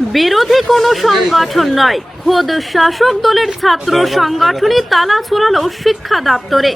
বিরোধী কোনো সংগঠন নয়। খোদ শাসক দলের ছাত্র সংগঠনই তালা ছোড়ালো শিক্ষা দপ্তরে।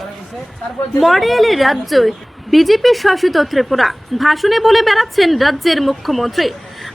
মডেল রাজ্য, বিজেপি শাসিত ত্রিপুরা। ভাষণে বলে বেড়াচ্ছেন রাজ্যের মুখ্যমন্ত্রী।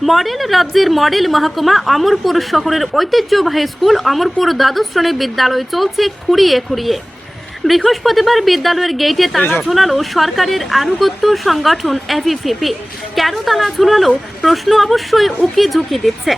মডেল রাজ্যের মডেল মহকুমা অমরপুর শহরের ঐতিহ্যবাহী স্কুল অমরপুর দ্বাদশ শ্রেণি বিদ্যালয় চলছে খুঁড়িয়ে খুঁড়িয়ে। বৃহস্পতিবার বিদ্যালয়ের গেটে তালা ঝোলালো সরকারের আনুগত্য সংগঠন এফিফিপি কেন তালা ঝোলালো? প্রশ্ন অবশ্যই উকি ঝুঁকি দিচ্ছে।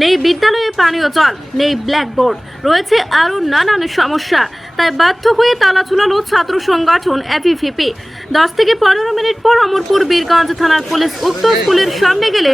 নেই বিদ্যালয়ে পানীয় জল নেই ব্ল্যাকবোর্ড। রয়েছে আরও নানান সমস্যা। তাই বাধ্য হয়ে তালা ঝুলালো ছাত্র সংগঠন এভিভিপি দশ থেকে পনেরো মিনিট পর অমরপুর বীরগঞ্জ থানার পুলিশ উক্ত স্কুলের সামনে গেলে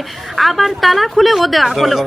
আবার তালা খুলে ও দেওয়া হলো।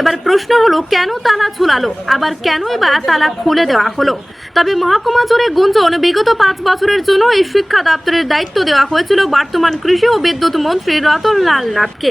এবার প্রশ্ন হলো কেন তালা ঝুলালো? আবার কেনই বা তালা খুলে দেওয়া হলো? তবে মহকুমা জুড়ে গুঞ্জন বিগত পাঁচ বছরের জন্য এই শিক্ষা দপ্তরের দায়িত্ব দেওয়া হয়েছিল বর্তমান কৃষি ও বিদ্যুৎ মন্ত্রী রতন লাল নাথকে।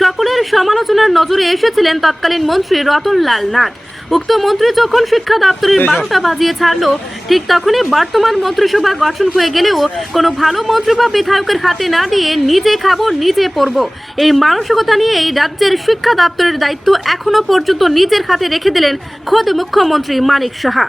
সকলের সমালোচনার নজরে এসেছিলেন তৎকালীন মন্ত্রী রতন লাল নাথ। উক্ত মন্ত্রী যখন শিক্ষা দপ্তরের বারোটা বাজিয়ে ছাড়লো ঠিক তখনই বর্তমান মন্ত্রিসভা গঠন হয়ে গেলেও কোনো ভালো মন্ত্রী বা বিধায়কের হাতে না দিয়ে নিজে খাব নিজে পড়ব এই মানসিকতা নিয়ে এই রাজ্যের শিক্ষা দপ্তরের দায়িত্ব এখনও পর্যন্ত নিজের হাতে রেখে দিলেন খোদ মুখ্যমন্ত্রী মানিক সাহা।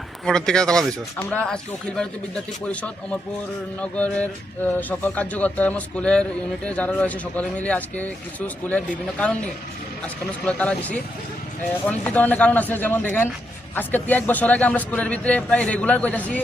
আমরা আজকে অখিল ভারতীয় বিদ্যার্থী পরিষদ অমরপুর নগরের সকল কার্যকর্তা এবং স্কুলের ইউনিটে যারা রয়েছে সকলে মিলে আজকে কিছু স্কুলের বিভিন্ন কারণ নিয়ে আজকে আমরা স্কুলে তালা দিছি। অনেক ধরনের কারণ আছে, যেমন দেখেন, আজকে এক বছর আগে আমরা স্কুলের ভিতরে প্রায় রেগুলার কইতাছি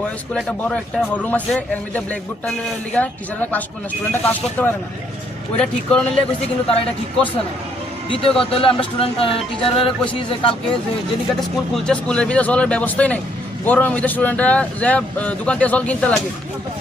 বয়েজ স্কুলে একটা বড় একটা হলরুম আছে, এর মধ্যে ব্ল্যাকবোর্ডটা লিগা টিচাররা ক্লাস করে না স্টুডেন্টরা ক্লাস করতে পারে না। ওইটা ঠিক করে নিলে কইছি, কিন্তু তারা এটা ঠিক করছে না। দ্বিতীয় কথা হলো, আমরা স্টুডেন্ট টিচাররা কইছি যে কালকে যে যেদিকে স্কুল খুলছে স্কুলের ভিতরে জলের ব্যবস্থাই নেই। গরমের মধ্যে স্টুডেন্টরা যে দোকান থেকে জল কিনতে লাগে,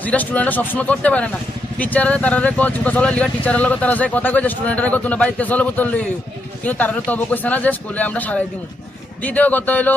যেটা স্টুডেন্টরা সবসময় করতে পারে না। টিচাররা তারা জলের লিগা টিচারের লগে তারা যে কথা কইছে স্টুডেন্টরা না বাড়িতে জল বোতল। কিন্তু তারা তবে কইছে না যে স্কুলে আমরা সারাই দিব দ্বিতীয় কথা হলো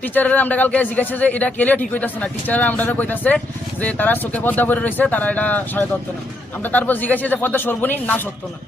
টিচারের আমরা কালকে জিজ্ঞাসা যে এটা কেলে ঠিক হইতেছে না। টিচাররা আমরা কইতাছে যে তারা চোখে পদ্মা পরে রয়েছে তারা এটা সারাই ধরতো না। আমরা তারপর জিজ্ঞাসা যে পদ্মা সরবনি না সত্য না।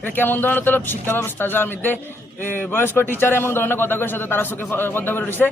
এটা কেমন ধরনের তো শিক্ষা ব্যবস্থা যার মধ্যে বয়স্ক টিচার এমন ধরনের কথা কইছে তারা চোখে পদ্মা পরে রয়েছে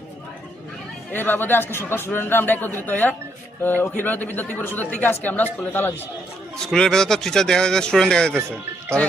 এই বাবদে আজকে সকল স্টুডেন্টরা আমরা একত্রিত হইয়া অখিল ভারতীয় বিদ্যার্থী পরিষদের থেকে আজকে আমরা স্কুলে তালা দিচ্ছি স্কুলের ভেতর তো টিচার দেখা যাচ্ছে স্টুডেন্ট দেখা যাচ্ছে তাহলে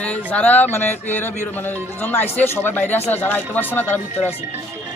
এই যারা মানে এরা বিরো- মানে জন্য আইসে সবাই বাইরে আসে যারা আইতে পারছে না তারা ভিতরে আছে।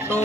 তো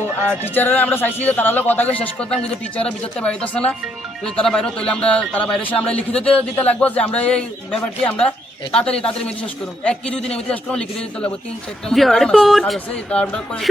টিচাররা আমরা চাইছি যে তারা হলো কথাকে শেষ করতাম কিন্তু টিচাররা ভিতরতে বাইরে আসে না যদি তারা বাইরে তৈলে আমরা তারা বাইরে এসে আমরা লিখিত দিতে- দিতে লাগবো যে আমরা এই ব্যাপারটি আমরা তাড়াতাড়ি তাড়াতাড়ি মেয়েদের শেষ করুন। এক কি দুই দিনের মধ্যে শেষ করুন লিখিত দিতে লাগবো। তিন চারটা আমরা করে-